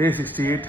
Day sixty eight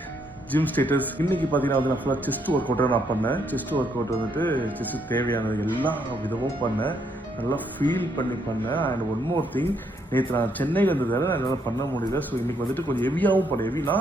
gym status இன்றைக்கி பார்த்தீங்கன்னா வந்து நான் ஃபுல்லாக செஸ்ட் ஒர்க் அவுட்டை நான் பண்ணேன். செஸ்ட் ஒர்க் அவுட் வந்துட்டு செஸ்ட்டுக்கு தேவையானது எல்லா விதமும் பண்ணேன். நல்லா ஃபீல் பண்ணி பண்ணேன். அண்ட் ஒன் மோர் திங் நேற்று நான் சென்னையில் இருந்ததால என்னால் பண்ண முடியல. ஸோ இன்றைக்கி வந்துட்டு கொஞ்சம் ஹெவியாகவும் பண்ணேன். ஹெவினா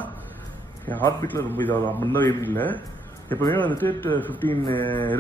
என் ஹார்ட்பீட்டில் ரொம்ப இதாகும். முன்ன ஹெவி இல்லை. எப்போவுமே வந்துட்டு ஃபிஃப்டீன்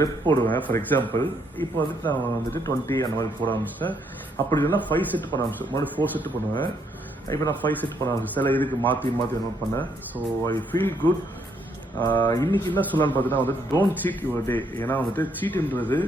ரெப் போடுவேன் ஃபார் எக்ஸாம்பிள் இப்போ வந்துட்டு நான் வந்துட்டு டுவெண்ட்டி அந்த மாதிரி போட ஆரம்பிச்சிட்டேன். அப்படி இல்லைன்னா ஃபைவ் செட் பண்ண ஆரம்பிச்சேன் முன்னாடி ஃபோர் செட் பண்ணுவேன். இப்போ நான் ஃபைவ் செட் பண்ண ஆரம்பிச்சேன் சில இதுக்கு மாற்றி மாற்றி என்ன பண்ணேன் ஸோ ஐ ஃபீல் குட் இன்னைக்கு என்ன சொல்லலாம்னு பார்த்தீங்கன்னா வந்துட்டு டோன்ட் சீட் யுவர் டே ஏன்னா வந்துட்டு சீட்டுன்றது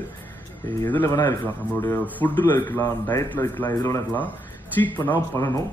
எதில் வேணால் இருக்கலாம். நம்மளுடைய ஃபுட்டில் இருக்கலாம் டயட்டில் இருக்கலாம் எதில் வேணால் இருக்கலாம். சீட் பண்ணாமல் பண்ணணும்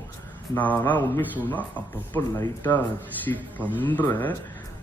நான் ஆனால் உண்மையை சொன்னால் அப்பப்போ லைட்டாக சீட் பண்ணுறேன்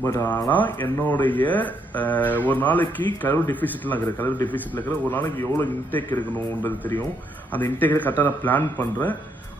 பட் ஆனால் என்னுடைய ஒரு நாளைக்கு கலர் டெபிசிட்லாம் இருக்கிற கலர் டெபிசிட்டில் இருக்கிற ஒரு நாளைக்கு எவ்வளோ இன்டேக் இருக்கணுன்றது தெரியும். அந்த இன்டேக்கை கரெக்டாக நான் பிளான் பண்ணுறேன்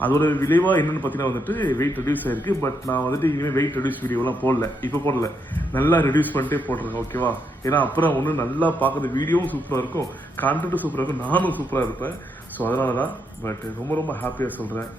அதோட விளைவாக என்னென்னு பார்த்தீங்கன்னா வந்துட்டு வெயிட் ரெடியூஸ் ஆயிருக்கு. பட் நான் வந்துட்டு இனிமேல் வெயிட் ரெடியூஸ் வீடியோலாம் போடல. இப்போ போடல. நல்லா ரெடியூஸ் பண்ணிட்டே போடுறேன் ஓகேவா ஏன்னா அப்புறம் ஒன்று நல்லா பார்க்குறது வீடியோவும் சூப்பராக இருக்கும். கான்டென்ட்டும் சூப்பராக இருக்கும். நானும் சூப்பராக இருப்பேன். ஸோ அதனால தான் பட் ரொம்ப ரொம்ப ஹாப்பியாக சொல்கிறேன்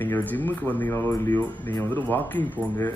நீங்கள் ஜிம்முக்கு வந்தீங்கனாலோ இல்லையோ நீங்கள் வந்துட்டு வாக்கிங் போங்க.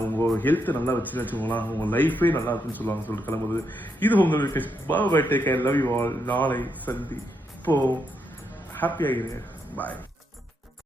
உங்கள் ஹெல்த்தை நல்லா வச்சுன்னு வச்சுக்கோங்களேன். உங்கள் லைஃபே நல்லா இருக்குன்னு சொல்லுவாங்க சொல்லிட்டு கிளம்புது இது உங்களுக்கு bye bye take I love you all நாளை சந்தி இப்போ ஹாப்பி ஆகிடுங்க பாய்